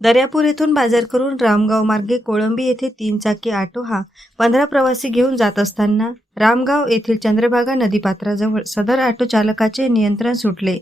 दर्यापूर येथून बाजार करून रामगाव मार्गे कोळंबी येथे तीन चाकी ऑटो हा पंधरा प्रवासी घेऊन जात असताना रामगाव येथील चंद्रभागा नदीपात्राजवळ सदर ऑटो चालकाचे नियंत्रण सुटले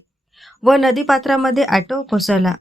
व नदीपात्रामध्ये ऑटो कोसळला.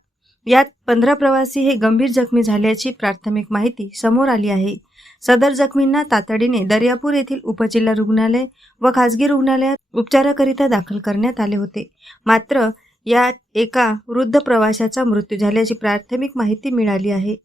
यात पंधरा प्रवासी हे गंभीर जखमी झाल्याची प्राथमिक माहिती समोर आली आहे. सदर जखमींना तातडीने दर्यापूर येथील उपजिल्हा रुग्णालय व खासगी रुग्णालयात उपचाराकरिता दाखल करण्यात आले होते. मात्र यात एका वृद्ध प्रवाशाचा मृत्यू झाल्याची प्राथमिक माहिती मिळाली आहे.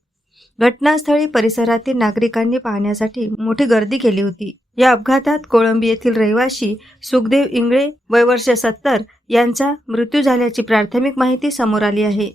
घटनास्थळी परिसरातील नागरिकांनी पाहण्यासाठी मोठी गर्दी केली होती. या अपघातात कोळंबी येथील रहिवाशी सुखदेव इंगळे वय वर्ष सत्तर यांचा मृत्यू झाल्याची प्राथमिक माहिती समोर आली आहे.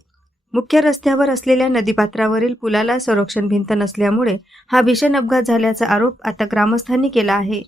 मुख्य रस्त्यावर असलेल्या नदीपात्रावरील पुलाला संरक्षण भिंत नसल्यामुळे हा भीषण अपघात झाल्याचा आरोप आता ग्रामस्थांनी केला आहे.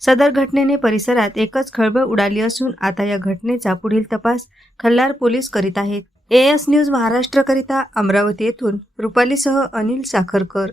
सदर घटनेने परिसरात एकच खळबळ उडाली असून आता या घटनेचा पुढील तपास खल्लार पोलीस करीत आहेत. एएस न्यूज महाराष्ट्रकरिता अमरावती येथून रुपालीसह अनिल साखरकर.